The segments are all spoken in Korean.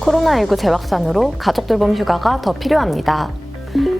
코로나19 재확산으로 가족 돌봄 휴가가 더 필요합니다.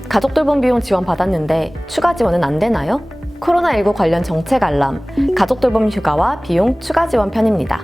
가족 돌봄 비용 지원 받았는데 추가 지원은 안 되나요? 코로나19 관련 정책 알람, 가족 돌봄 휴가와 비용 추가 지원 편입니다.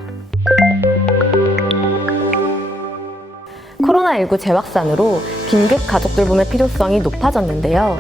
코로나19 재확산으로 긴급 가족 돌봄의 필요성이 높아졌는데요.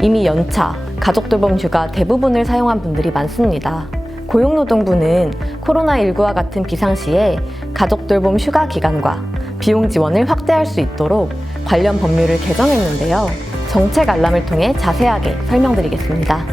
이미 연차, 가족 돌봄 휴가 대부분을 사용한 분들이 많습니다. 고용노동부는 코로나19와 같은 비상시에 가족 돌봄 휴가 기간과 비용 지원을 확대할 수 있도록 관련 법률을 개정했는데요. 정책 알람을 통해 자세하게 설명드리겠습니다.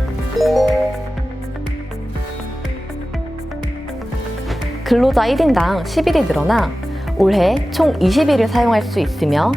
근로자 1인당 10일이 늘어나 올해 총 20일을 사용할 수 있으며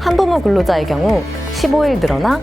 한부모 근로자의 경우 15일 늘어나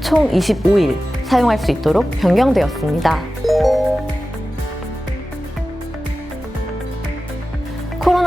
총 25일 사용할 수 있도록 변경되었습니다.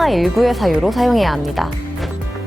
코로나19의 사유로 사용해야 합니다.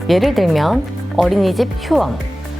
예를 들면 어린이집 휴원,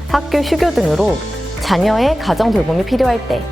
학교 휴교 등으로 자녀의 가정 돌봄이 필요할 때,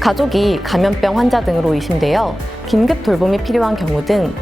가족이 감염병 환자 등으로 의심되어 긴급 돌봄이 필요한 경우 등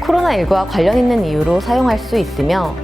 코로나19와 관련 있는 이유로 사용할 수 있으며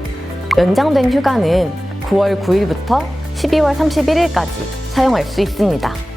연장된 휴가는 9월 9일부터 12월 31일까지 사용할 수 있습니다.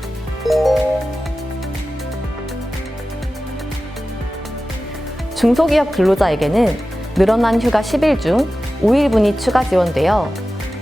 중소기업 근로자에게는 늘어난 휴가 10일 중 5일분이 추가 지원되어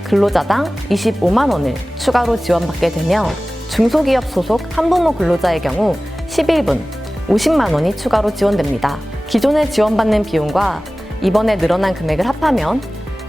근로자당 25만 원을 추가로 지원받게 되며 중소기업 소속 한부모 근로자의 경우 11분 50만 원이 추가로 지원됩니다. 기존에 지원받는 비용과 이번에 늘어난 금액을 합하면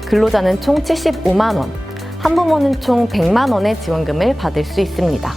근로자는 총 75만 원, 한부모는 총 100만 원의 지원금을 받을 수 있습니다.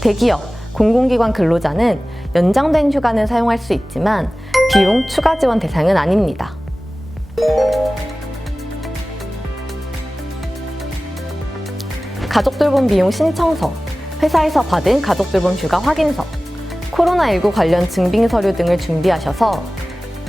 대기업, 공공기관 근로자는 연장된 휴가는 사용할 수 있지만 비용 추가 지원 대상은 아닙니다. 가족 돌봄 비용 신청서, 회사에서 받은 가족 돌봄 휴가 확인서, 코로나19 관련 증빙 서류 등을 준비하셔서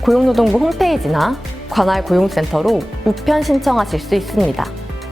고용노동부 홈페이지나 관할 고용센터로 우편 신청하실 수 있습니다.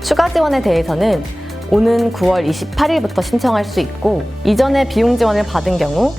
추가 지원에 대해서는 오는 9월 28일부터 신청할 수 있고 이전에 비용 지원을 받은 경우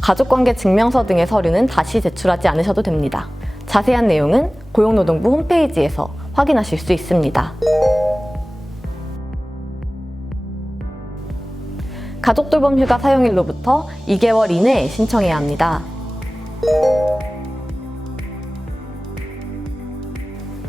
가족관계 증명서 등의 서류는 다시 제출하지 않으셔도 됩니다. 자세한 내용은 고용노동부 홈페이지에서 확인하실 수 있습니다. 가족 돌봄 휴가 사용일로부터 2개월 이내에 신청해야 합니다.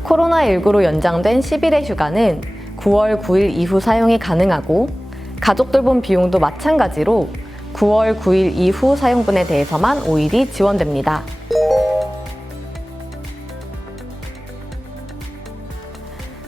코로나19로 연장된 10일의 휴가는 9월 9일 이후 사용이 가능하고 가족 돌봄 비용도 마찬가지로 9월 9일 이후 사용분에 대해서만 5일이 지원됩니다.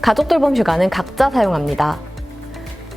가족 돌봄 휴가는 각자 사용합니다.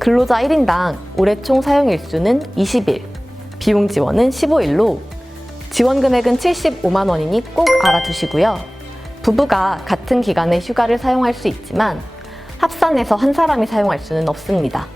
근로자 1인당 올해 총 사용 일수는 20일, 비용 지원은 15일로 지원 금액은 75만 원이니 꼭 알아두시고요. 부부가 같은 기간에 휴가를 사용할 수 있지만 합산해서 한 사람이 사용할 수는 없습니다.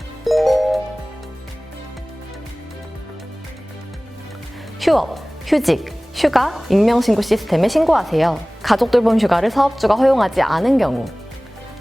휴업, 휴직, 휴가, 익명신고 시스템에 신고하세요. 가족 돌봄 휴가를 사업주가 허용하지 않은 경우,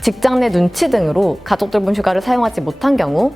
직장 내 눈치 등으로 가족 돌봄 휴가를 사용하지 못한 경우,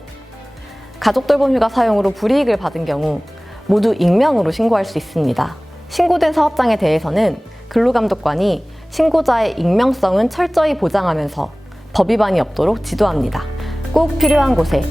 가족 돌봄 휴가 사용으로 불이익을 받은 경우 모두 익명으로 신고할 수 있습니다. 신고된 사업장에 대해서는 근로감독관이 신고자의 익명성은 철저히 보장하면서 법 위반이 없도록 지도합니다. 꼭 필요한 곳에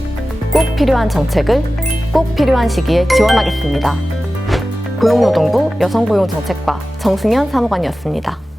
꼭 필요한 정책을 꼭 필요한 시기에 지원하겠습니다. 고용노동부 여성고용정책과 정승현 사무관이었습니다.